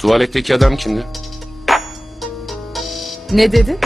Tuvaletteki adam kimdi? Ne dedi?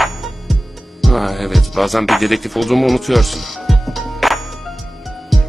Ha evet bazen bir dedektif olduğumu unutuyorsun.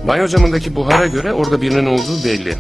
Banyo camındaki buhara göre orada birinin olduğu belli.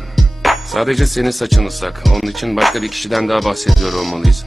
Sadece senin saçın ıslak. Onun için başka bir kişiden daha bahsediyor olmalıyız.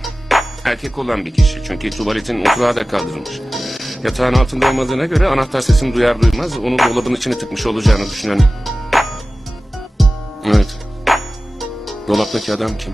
Erkek olan bir kişi çünkü tuvaletin oturağı da kaldırılmış. Yatağın altında olmadığına göre anahtar sesini duyar duymaz onu dolabın içine tıkmış olacağını düşünüyorum. Evet. Dolaptaki adam kim?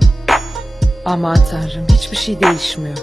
Aman tanrım hiçbir şey değişmiyor.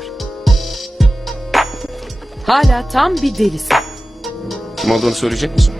Hala tam bir delisin. Kim olduğunu söyleyecek misin?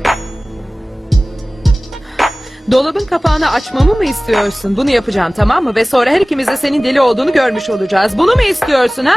Dolabın kapağını açmamı mı istiyorsun? Bunu yapacağım tamam mı? Ve sonra her ikimiz de senin deli olduğunu görmüş olacağız. Bunu mu istiyorsun ha?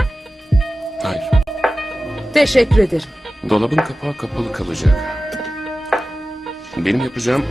Hayır. Teşekkür ederim. Dolabın kapağı kapalı kalacak. Benim yapacağım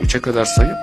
üçe kadar sayıp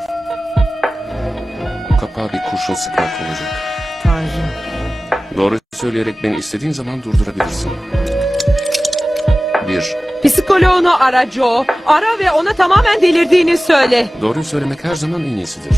o kapağa bir kurşun sıkmak olacak. Tanrım. Doğru söyleyerek beni istediğin zaman durdurabilirsin. Bir. Psikoloğunu ara Joe. Ara ve ona tamamen delirdiğini söyle. Doğruyu söylemek her zaman en iyisidir.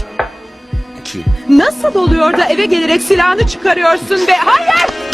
İki. Nasıl oluyor da eve gelerek silahını çıkarıyorsun ve... Hayır!